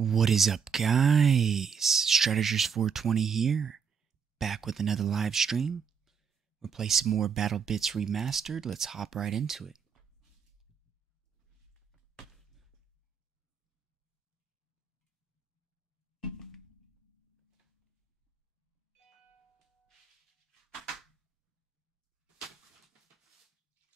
What is up, guys? Strategist 420 here, back with another live stream. We're playing some more Battle Bits Remastered. Let's hop right into it.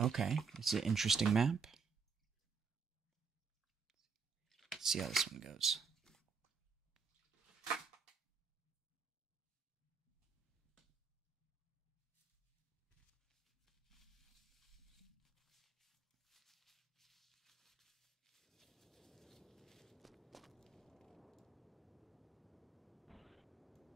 Okay, it's an interesting map. See how this one goes.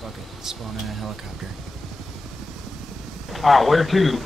Fuck it, let's spawn in a helicopter. Ah, where to?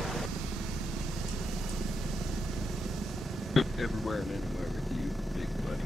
Everywhere anywhere with you, big buddy.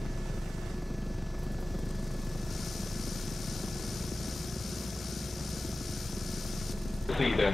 See then.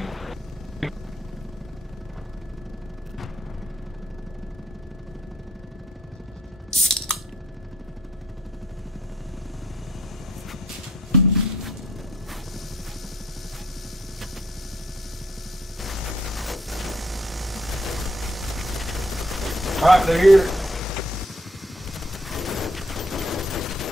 Alright, they're here.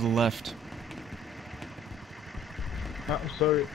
To the left. Uh, I'm sorry.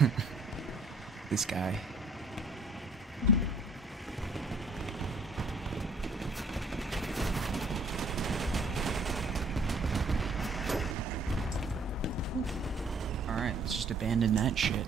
This guy. Alright, let's just abandon that shit.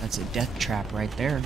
That's a death trap right there.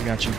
I got you.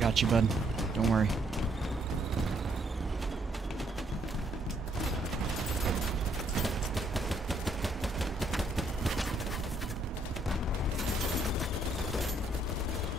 Got you, bud. Don't worry.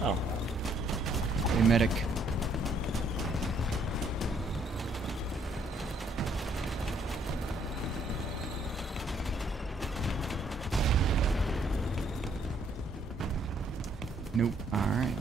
Oh. Hey, medic. Nope. Alright.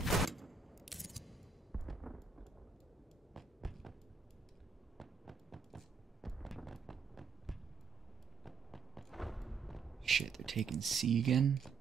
Shit,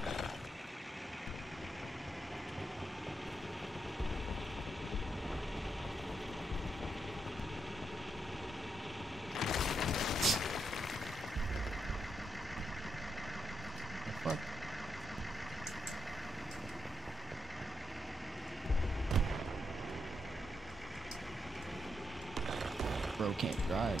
can't drive.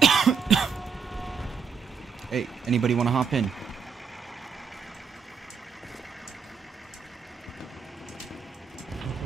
hey, anybody want to hop in?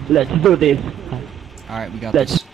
Let's do this. All right, we got Let's- this.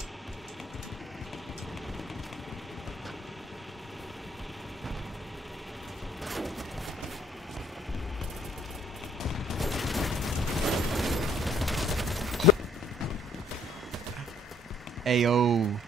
Ayo.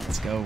Let's go.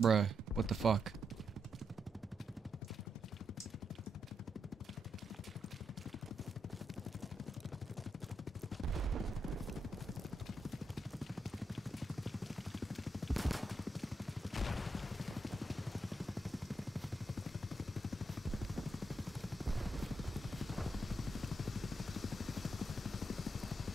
Bruh, what the fuck?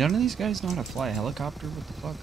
None of these guys know how to fly a helicopter? What the fuck?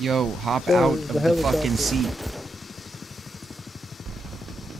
Yo, hop out of the fucking seat.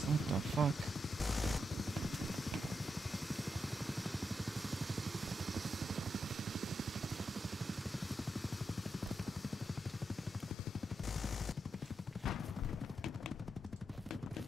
What the fuck?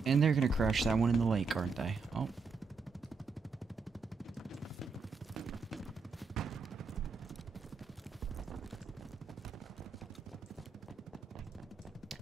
And they're gonna crash that one in the lake, aren't they? Oh.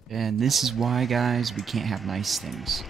And this is why, guys, we can't have nice things.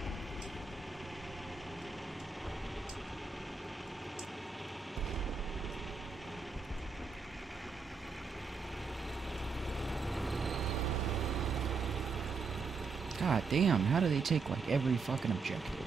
God damn, how do they take like every fucking objective?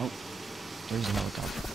Oh, there's a helicopter.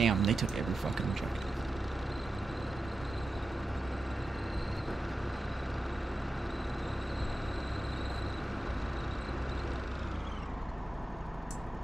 Damn, they took every fucking objective.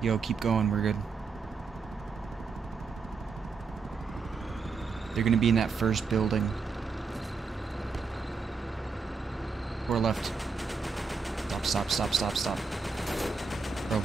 Yo, keep going, we're good. They're gonna be in that first building. Or left. Stop, stop, stop, stop, stop. Bro.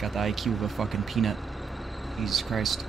Got the IQ of a fucking peanut. Jesus Christ.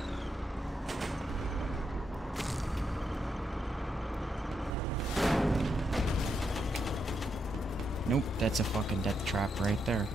Nope, that's a fucking death trap right there.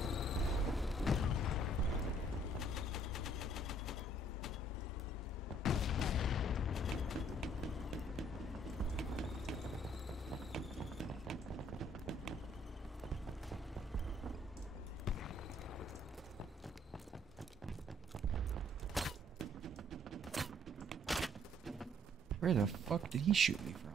Where the fuck did he shoot me from?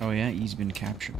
Fuck. Oh yeah, he's been captured.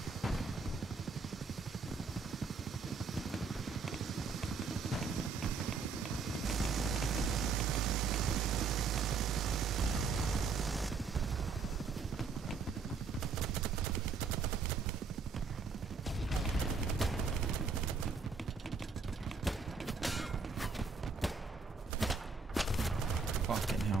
Fucking hell.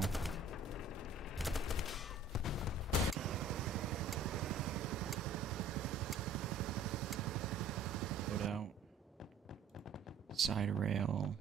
Load out. Side rail.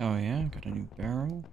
Oh yeah, got a new barrel.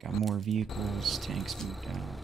Got more vehicles, tanks moved out.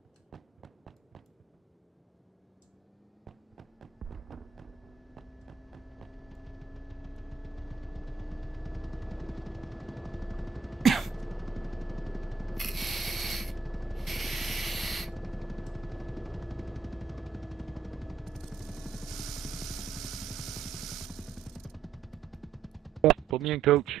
Put me in, coach.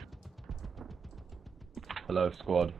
Hello, squad.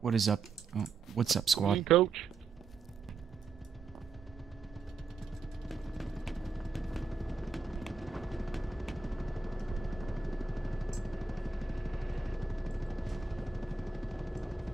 What is up? Oh, what's up, Put me squad? in, coach.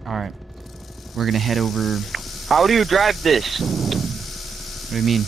Alright. We're gonna head over. How do you drive this? What do you mean?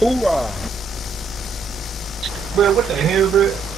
Hoorah! Bro, what the hell, bro?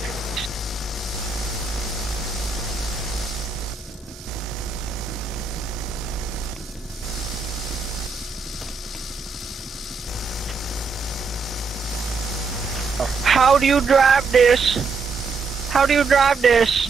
How do you drive this? How do you drive this?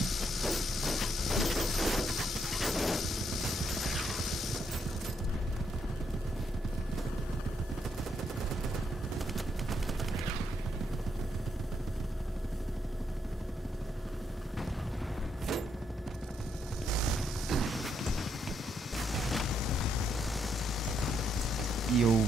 Yo.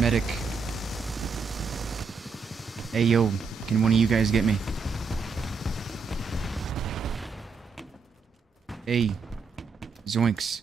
Medic. Hey, yo. Can one of you guys get me? Hey. Zoinks.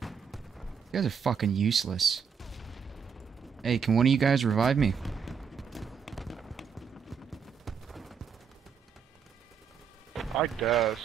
You guys are fucking useless. Hey, can one of you guys revive me? I guess.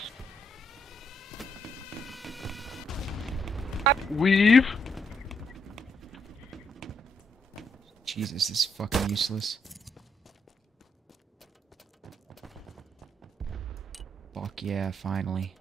Weave. Jesus, this is fucking useless. Fuck yeah, finally.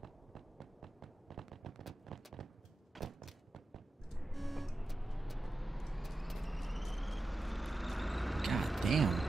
God damn.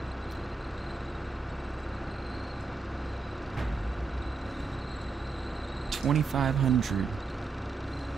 Twenty-five hundred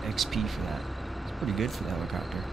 XP for that. It's pretty good for the helicopter.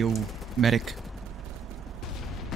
eu... Medic.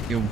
Eu...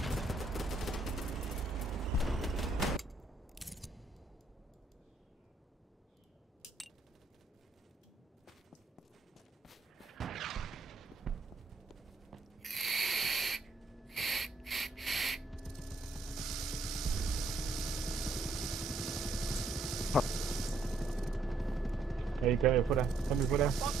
aí come here, put that. Put.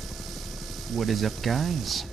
What is up, guys?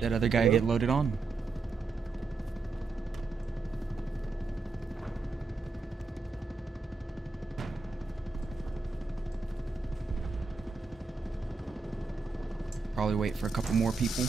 That other guy get loaded on. Probably wait for a couple more people.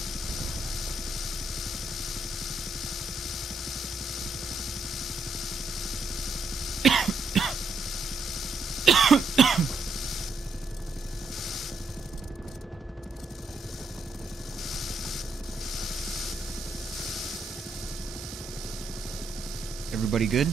Everybody good?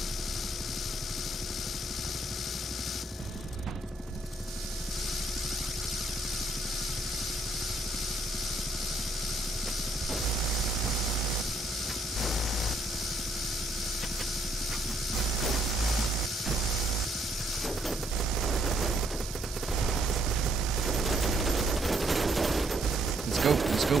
Let's go, let's go.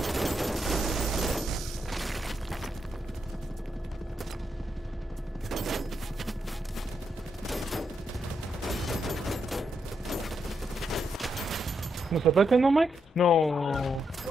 ¿Nos atacan, no, Mike? No. No.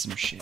some shit.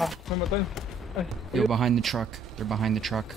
Ah, I'm They're behind the truck. They're behind the truck.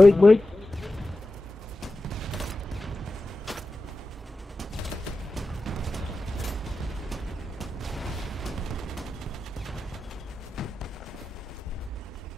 Wait, wait.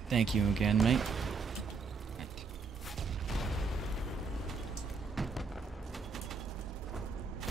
Thank you again, mate.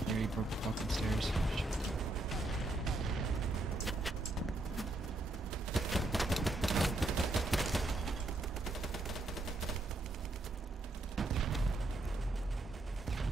There you broke the fucking stairs.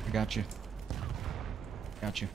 I got you. Got you.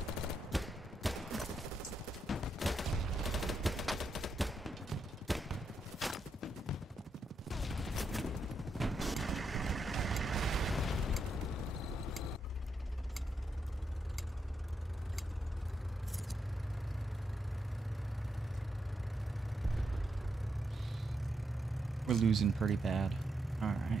We're losing pretty bad. Alright.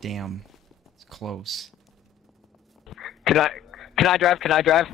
Damn. It's close. Can I can I drive? Can I drive?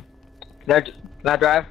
Can I, can I drive?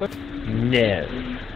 No.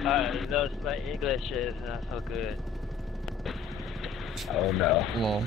Uh, no, my English is not so good. Oh no. Lol.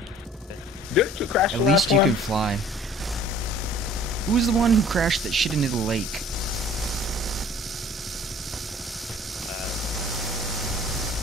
Didn't you crash At the least you one? can fly. Who was the one who crashed that shit into the lake?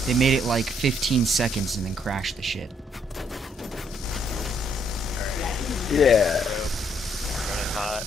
They made it like 15 seconds and then crashed the shit. Yeah. Running hot.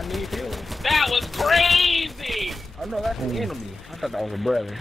I need healing. That was crazy! Oh no, that's an enemy. I thought that was a brother.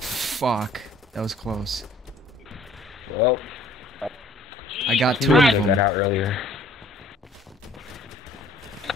Fuck. That was close. Well, I got two would of them. got out earlier.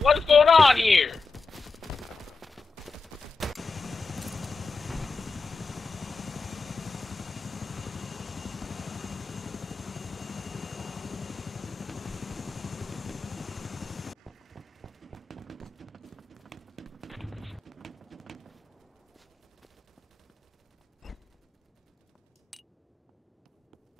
What is going on here?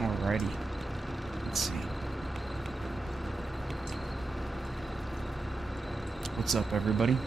Alrighty. Let's see. What's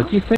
up, do you think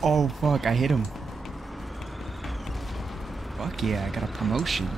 Oh fuck, I hit him. Fuck yeah, I got a promotion.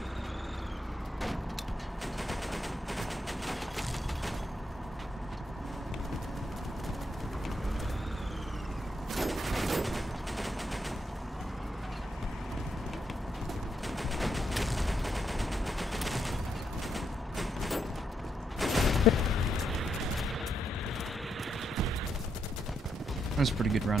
That was a pretty good run.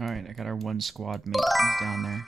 Alright, I got our one squad mate. He's down there.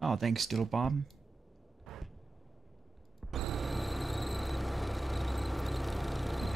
Oh, thanks, Doodle Bob.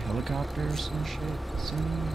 Helicopter or some shit soon.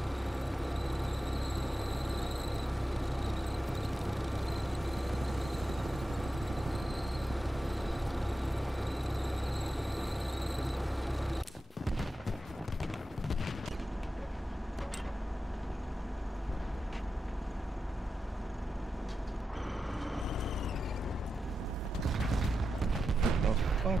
The fuck?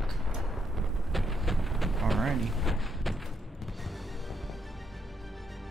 Alrighty.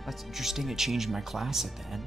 That's interesting. It changed my class at the end.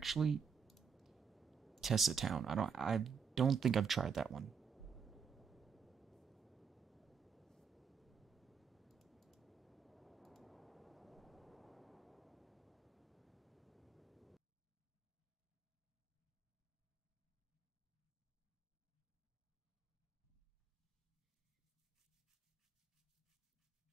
Actually, TensaTown. I don't. I don't think I've tried that one.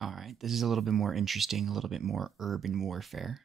All right, this is a little bit more interesting, a little bit more urban warfare.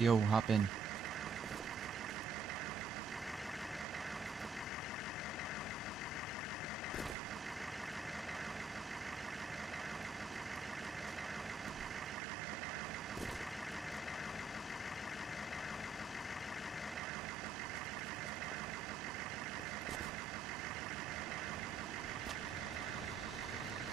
Yo, hop in.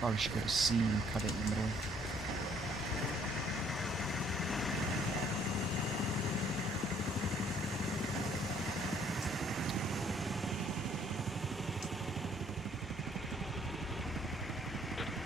Probably should go C and cut it in the middle.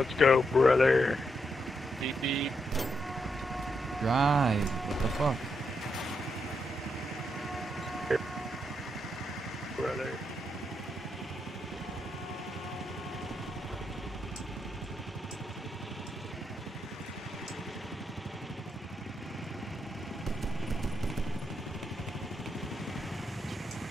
Let's go, brother. Beep beep. Right. What the fuck? Brother.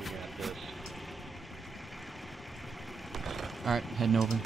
We got this. Alright, heading over.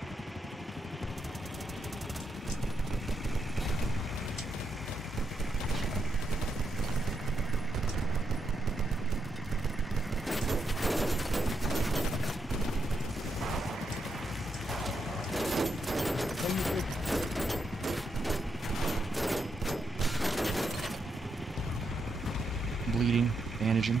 Bleeding, bandaging.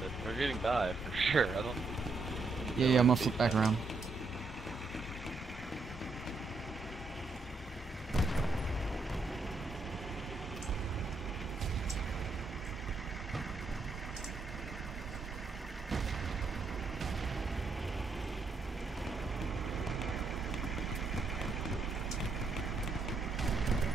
But we're getting sure. I don't. Yeah, yeah, I'm gonna flip back around.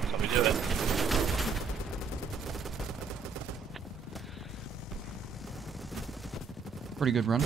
That's how we do it. Pretty good run.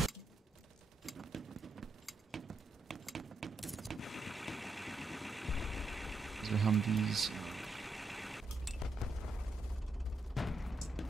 These are Humvees.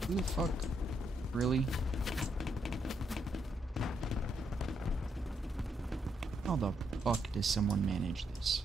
Who the fuck? Really? How the fuck does someone manage this?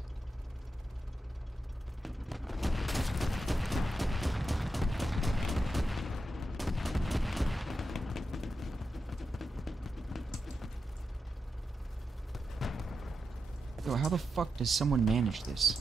Yo, how the fuck does someone manage this?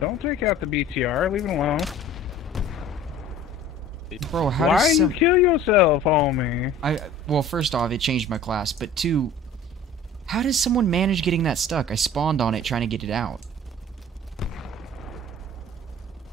Don't take out the BTR. Leave it alone. Bro, how Why does you some- kill yourself, homie? I well, first off, it changed my class, but two, how does someone manage getting that stuck? I spawned on it trying to get it out.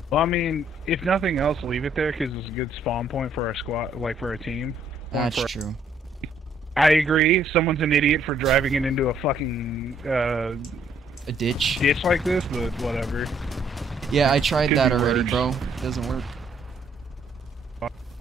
Well, I mean, if nothing else, leave it there because it's a good spawn point for our squad, like for our team. That's for- true. I agree. Someone's an idiot for driving it into a fucking uh, A ditch. ditch like this, but whatever. Yeah, I tried that already, worse. bro. It doesn't work.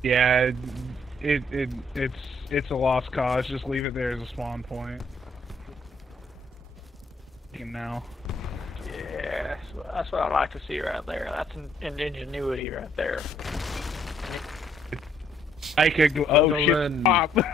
Yeah, it it it's it's a lost cause. Just leave it there as a spawn point. Now. Yeah, that's- that's what I like to see right there. That's an, an ingenuity right there. I could go. Oh shit! Pop.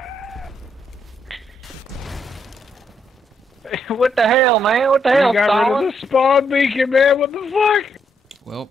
what the hell, man? What the you hell, got Stalin? rid of the spawn beacon, man. What the fuck? Well,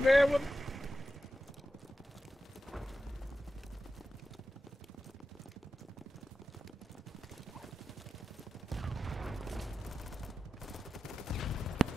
man, what?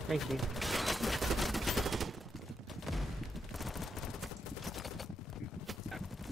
Thank you.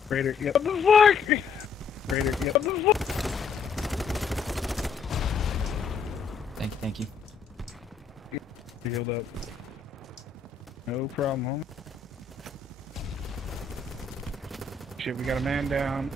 Raider, yep. What the fuck? Raider, yep. What the fuck? Thank you, thank you. Healed up. No problem, homie. Shit, we got a man down.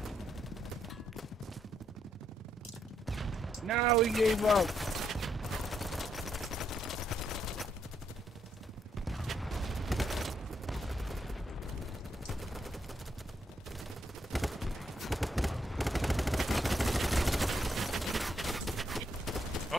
Now he gave up.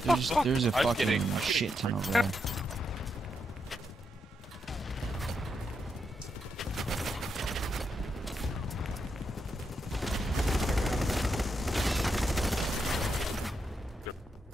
There's, there's a I'm fucking kidding. shit ton over there.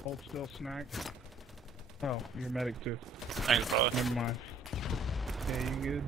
Hold still, snack. Oh, you're medic too. Thanks, brother. Never mind. Yeah, you good?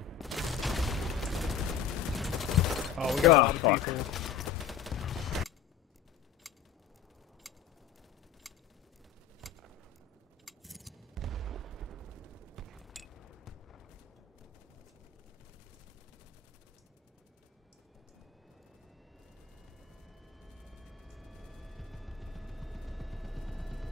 Oh, we got a lot of Ah, fuck. people.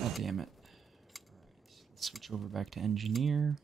God damn it. Alright, let's switch over back to engineer.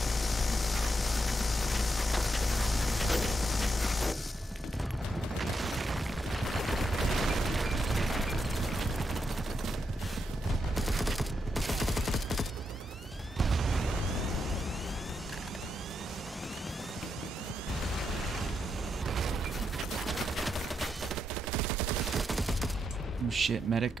Oh shit, medic.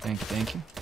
Thank you, thank you.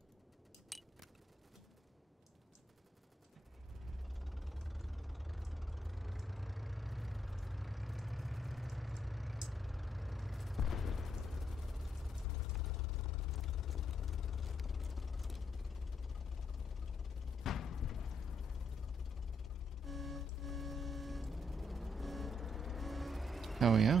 Oh yeah.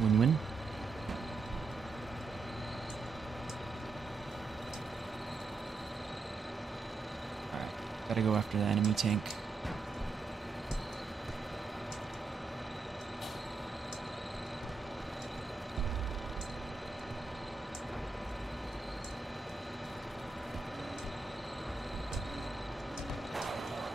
Win-win. Alright, gotta go after the enemy tank.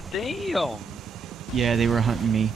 God damn. Yeah, they were hunting me.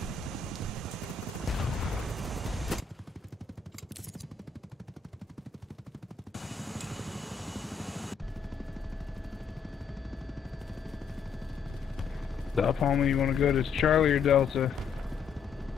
Up, homie, you want to go to Charlie or Delta?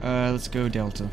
Uh, let's go Delta.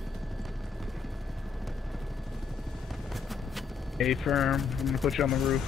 A firm. I'm gonna put you on the roof.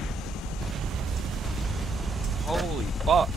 Holy fuck.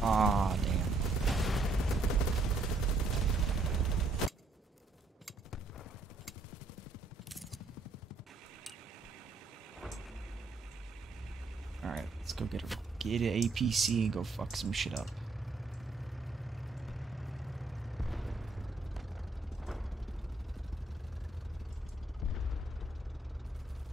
Ah, damn. Alright, let's go get a get an APC and go fuck some shit up.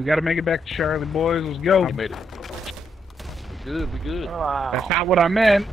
We gotta make it back to Charlie, boys. Let's go. I made it. We good, we good. Wow. That's not what I meant.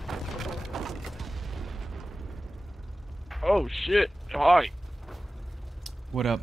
Oh shit. Hi. What up?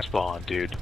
Spawn, dude.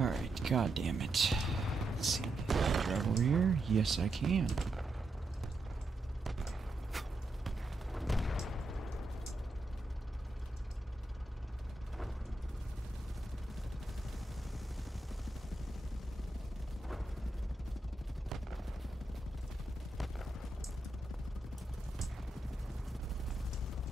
Alright, it. Let's see. Can I drive over here? Yes, I can.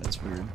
That's weird.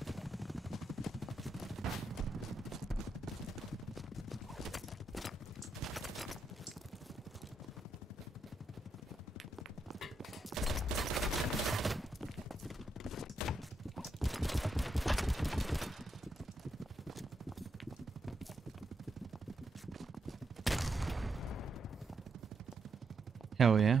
Hell yeah.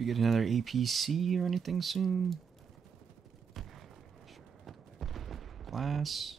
You get another APC or anything soon? Glass.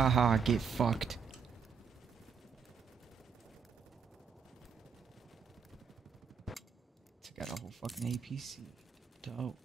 Haha, get fucked. Took out a whole fucking APC. Dope.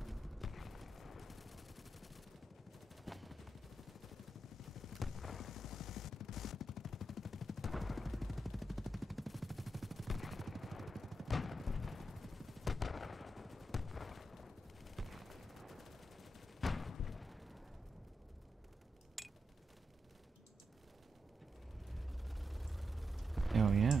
Oh yeah.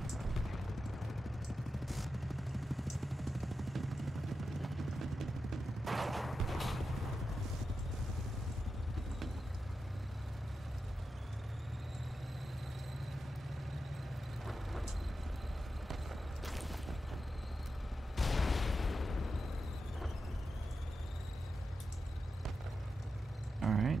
Alright.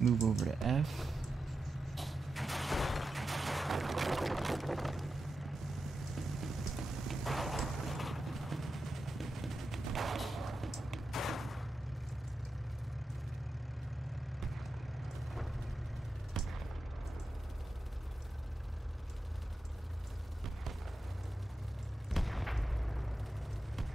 Move over to F.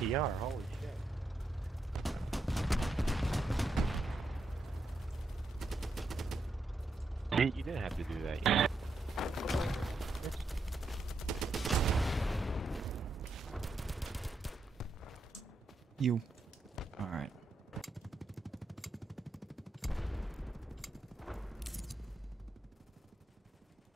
BTR, holy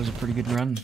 was a pretty good run.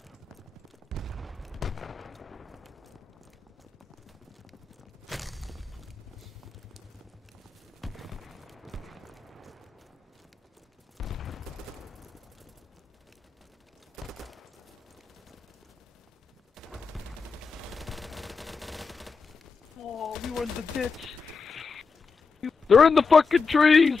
Oh, we were in the ditch. They're in the fucking trees.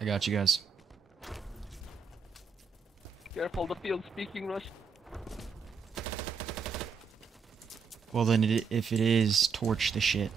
I got you guys. Careful, the field speaking rush. Well then, it, if it is, torch the shit.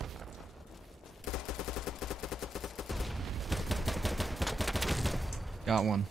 Got one.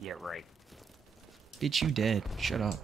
Yeah, right. Bitch, you dead. Shut up.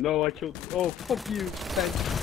No, I killed. Oh, fuck you. Thanks.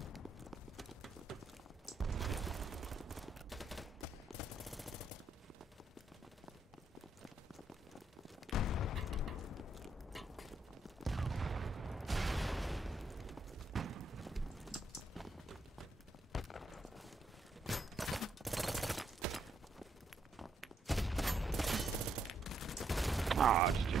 Ah, just take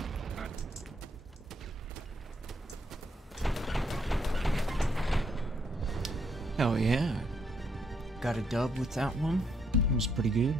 Hell yeah. Got a dub with that one. It was pretty good.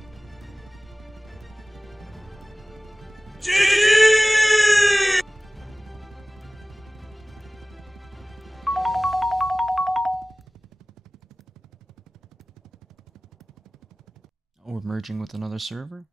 Oh, we're merging with another server?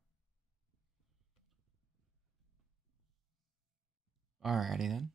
Alrighty then.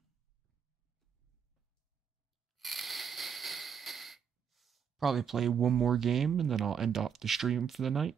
Probably play one more game and then I'll end off the stream for the night.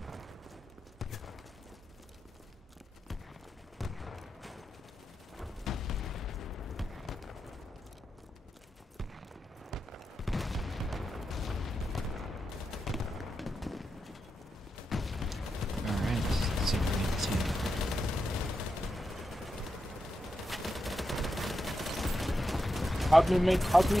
Help me, mate. Help me.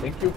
Thank you.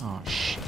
Oh shit.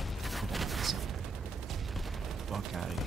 Fuck out of here.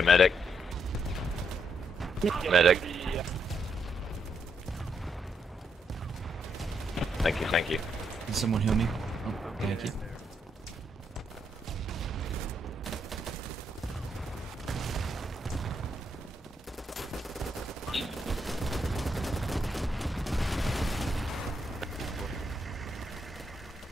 Yeah, medic. Medic. Thank you, thank you. Can someone heal me? Oh, thank you.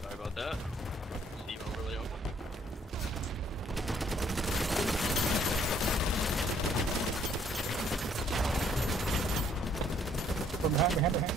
Sorry about that. Steam overlay open. From behind, behind, behind.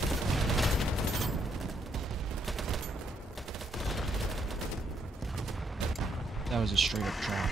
That was a straight up trap.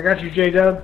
I got you, J Dub.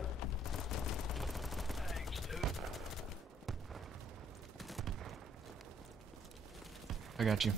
I got you.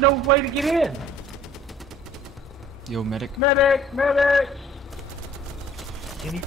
No way to get in. Yo, medic. Medic, medic. Can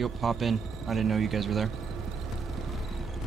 Yo, pop in. I didn't know you guys were there.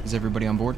Is everybody on board?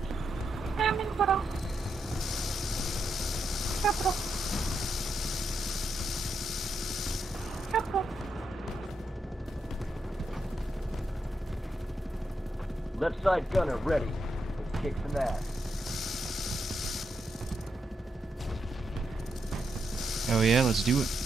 Left side gunner ready. Let's kick some ass. Oh yeah, let's do it.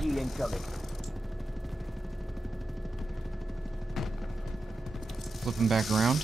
RPG incoming. Flip them back around.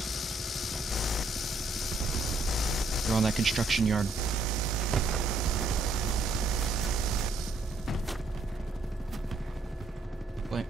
They're on that construction yard.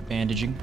Bandaging.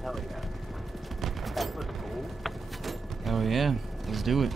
Hell yeah. That was cool. Oh yeah, let's do it.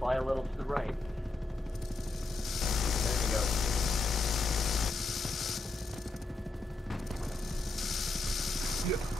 Fly a little to the right. There you go.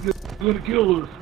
You're gonna kill us.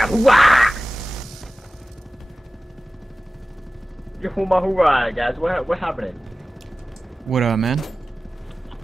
Yo. I need a hoorah! Your hoorah hoorah, guys. What what happening? What up, man?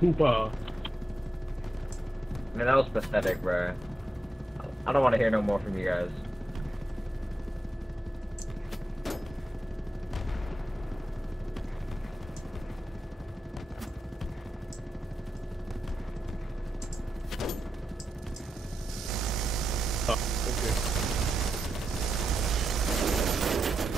Poopa. Man, that was pathetic, bro. I don't want to hear no more from you guys.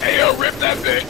Hey, yo, rip that bitch!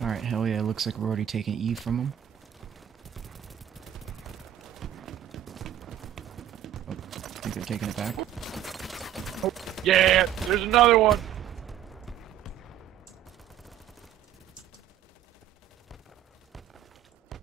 Alright, hell yeah, looks like we're already taking E from them. Oh, I think they're taking it back. Yeah, there's another one.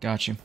Got you.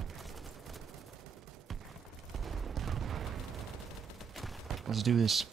Let's do this.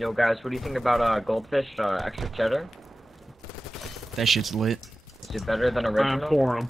Yo, guys, what do you think about uh, goldfish uh, extra cheddar? That shit's lit. Is it better than original? I'm original? for him.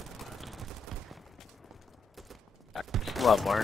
A lot more.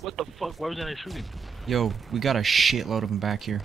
What the fuck? Why was I shooting? Yo, we got a shitload of them back here.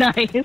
Nice.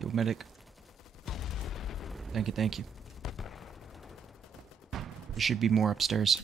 Yo, medic. Thank you, thank you. There should be more upstairs.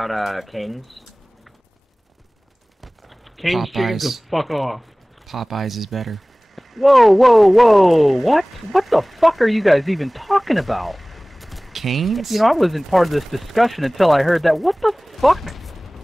About uh Canes. Cane's chicken Popeyes. to fuck off. Popeyes is better. Whoa, whoa, whoa! What? What the fuck are you guys even talking about? Cane's? You know, I wasn't part of this discussion until I heard that. What the fuck?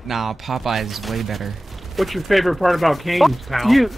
Nah, Popeyes is way better. What's your favorite part about Cane's, pal? You.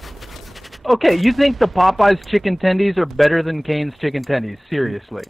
Okay, you think the Popeyes chicken tendies are better than Cane's chicken tendies? Seriously?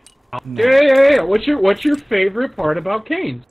No. Yeah, yeah, yeah. What's your What's your favorite part about Cane's?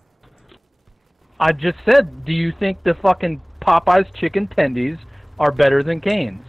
I just said, do you think the fucking Popeyes chicken tendies are better than Cane's?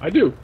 I do.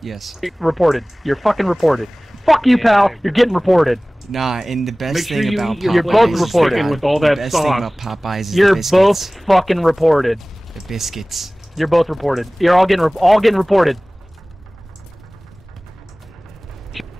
Yes. Reported. You're fucking reported. Fuck you, Yeah, pal. I- You're getting reported. Nah, and the best sure thing you about Popeyes You're both is- reported. with all the that best sauce. thing about Popeyes is You're the both fucking reported. The biscuits. You're both reported. You're all getting re- all getting reported.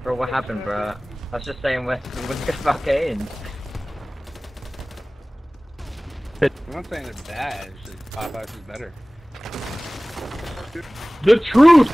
Bro, what happened, bro? I was just saying what what's good about I'm not saying it's bad. It's just Popeyes is better. The truth.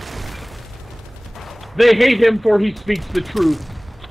They hate him for he speaks the truth.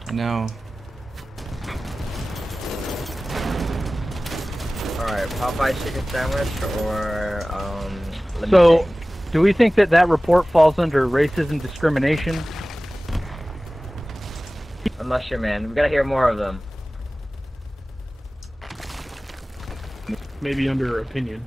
I know. Alright, Popeye chicken sandwich or um. So, do we think that that report falls under racism discrimination? I'm not sure, man. We gotta hear more of them. Maybe under opinion.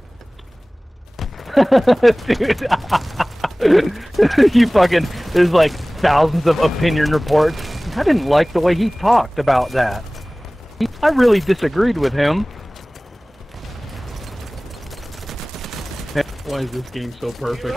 Dude. you fucking there's like thousands of opinion reports. I didn't like the way he talked about that. I really disagreed with him. Why is this game so perfect?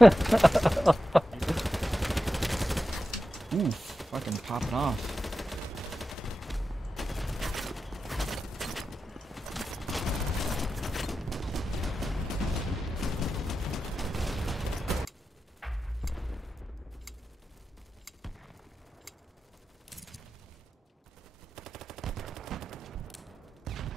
Ooh, fucking popping off.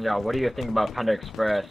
Yeah, what do you think about Panda Express?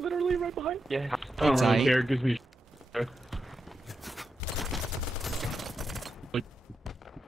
Literally right behind. Yeah. I don't really care. It gives me.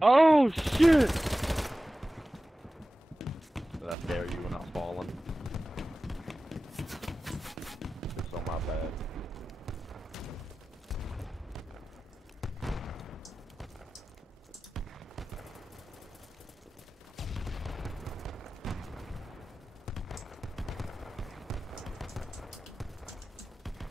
Oh shit! That dare you when I was falling. It's on my bad.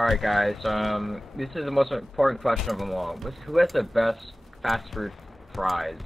Alright, guys. Um, this is the most important question of them all. Who has the best fast food fries?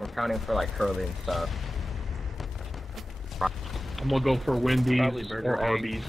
We're counting for like curly and stuff. I'm gonna go for Wendy's or King. Arby's.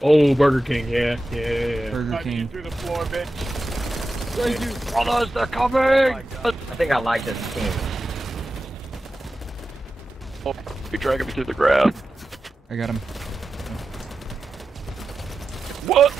Oh, Burger King, yeah, yeah, yeah. yeah. Burger King. through the floor, bitch. Thank you. Brothers, they're coming. I think I like this team. Oh, You're dragging me to the ground. I got him. What?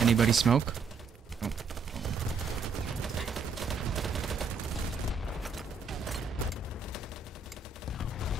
Anybody smoke? Oh.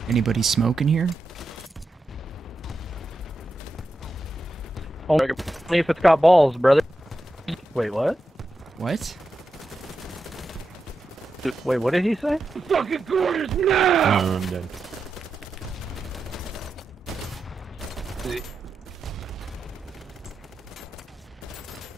Anybody smoke in here? Only if it's got balls, brother. Wait, what? What? Wait, what did he say? Fucking quarters now! Oh, I'm dead.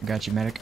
Got you, medic.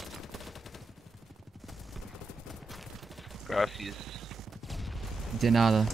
Gracias. De nada.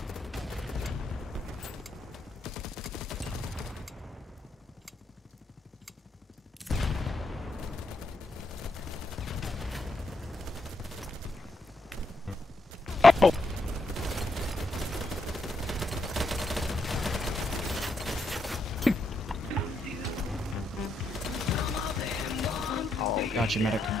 Got you, medic.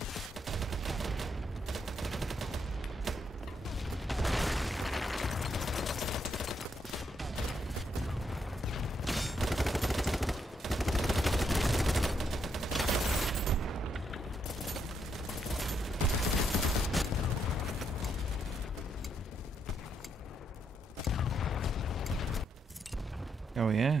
Oh yeah.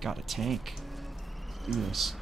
Got a tank. Let's do this.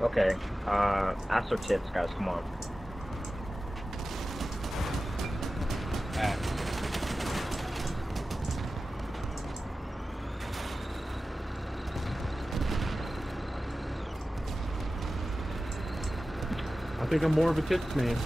Okay, uh, Astro Chips, guys, come on. Think I'm more of a tits man.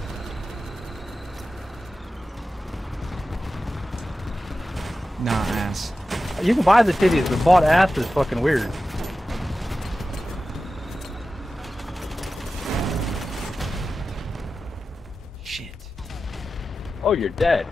Nah, ass. You can buy the titties, but bought ass is fucking weird. Shit. Oh, you're dead.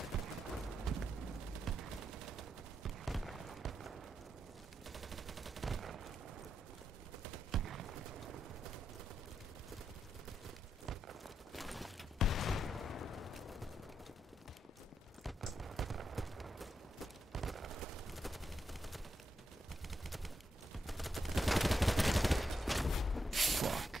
Fuck.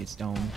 Gets domed.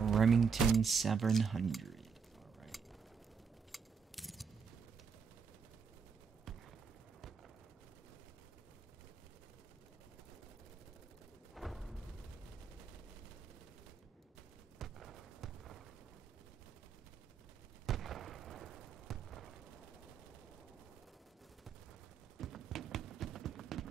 Remington 700.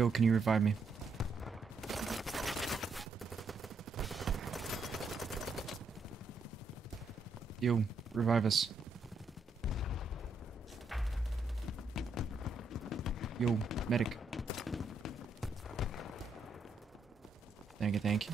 Yo, can you revive me? Yo, revive us. Yo, medic. Thank you, thank you.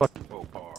Oh, bar.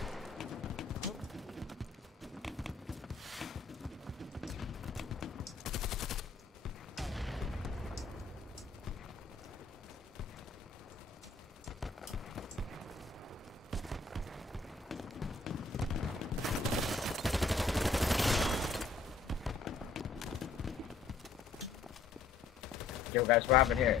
Yo, guys, what happened here?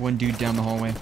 One dude down the hallway.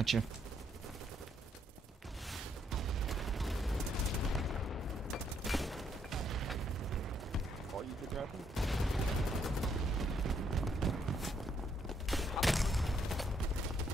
Gotcha.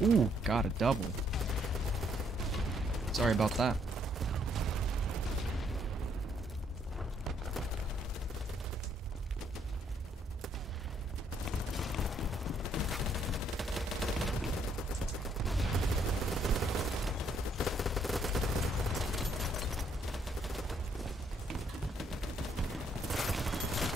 Ooh, got a double. Sorry about that.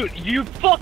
Dude, you fuck.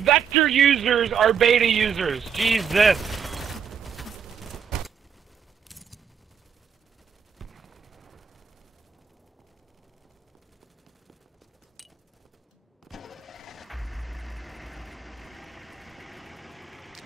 Vector users are beta users. Jesus.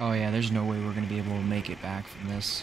Oh yeah, there's no way we're gonna be able to make it back from this.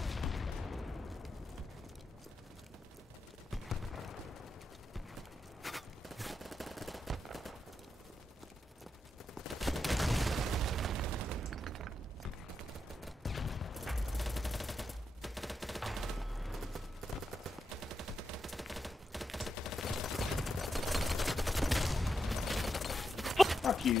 Fuck you.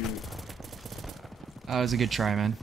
That was a good try, man.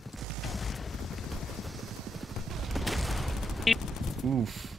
Oof.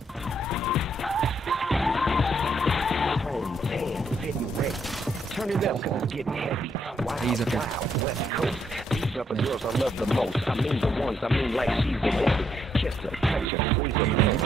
Home 10, hitting red. Turn it up, cause it's getting heavy. Wild, He's up here. West Coast. These are the girls I love the most. I mean the ones, I mean like she's a baby. Kiss her, touch her, squeeze her, man.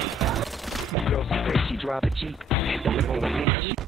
My girl she drive a Jeep. The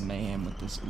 mayhem with this.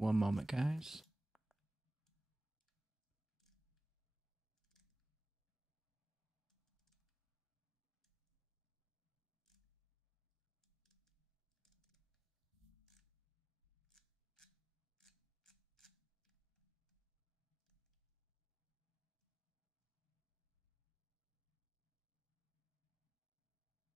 One moment, guys.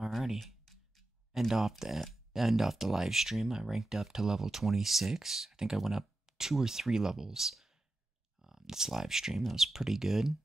Alrighty. End off the end off the live stream. I ranked up to level 26. I think I went up two or three levels. Um, this live stream that was pretty good.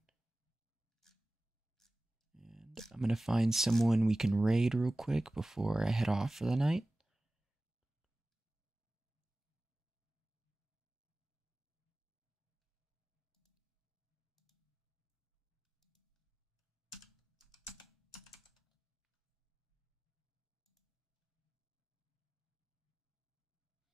And I'm gonna find someone we can raid real quick before I head off for the night.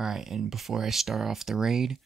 Alright, and before I start off the raid,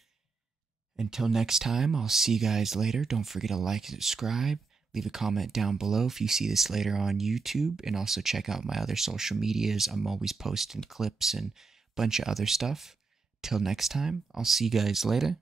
until next time, I'll see you guys later. Don't forget to like and subscribe. Leave a comment down below if you see this later on YouTube, and also check out my other social medias. I'm always posting clips and a bunch of other stuff. Till next time, I'll see you guys later,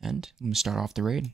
and I'm gonna start off the raid.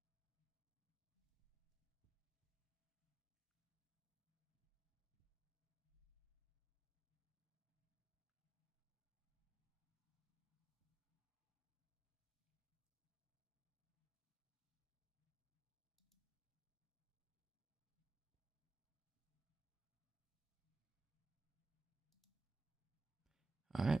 All right.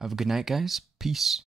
Have a good night, guys. Peace.